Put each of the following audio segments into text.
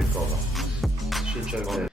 paprykowa. Trzy czerwone.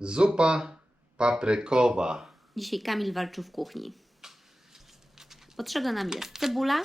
Zupa paprykowa. Dzisiaj Kamil walczył w kuchni. Potrzebna nam jest cebula.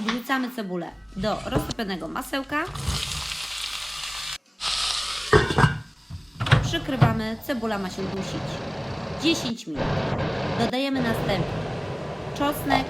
Wrzucamy cebulę do roztopionego masełka. Przykrywamy, cebula ma się dusić. 10 minut. Dodajemy następnie czosnek,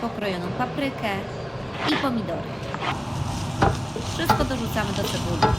pokrojoną paprykę i pomidory. Wszystko dorzucamy do cebuli.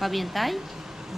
Pamiętaj,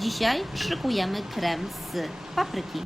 dzisiaj szykujemy krem z papryki.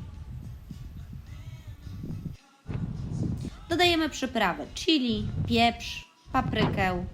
Dodajemy przyprawy chili, pieprz, paprykę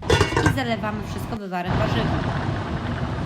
i zalewamy wszystko wywarem warzywnym.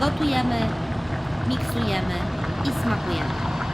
Gotujemy, miksujemy i smakujemy.